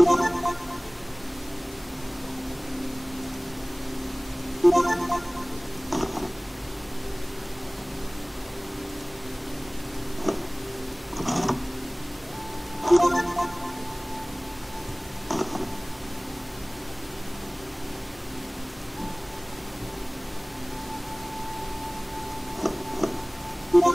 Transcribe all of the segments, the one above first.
you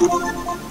フフフ。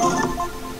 あっ。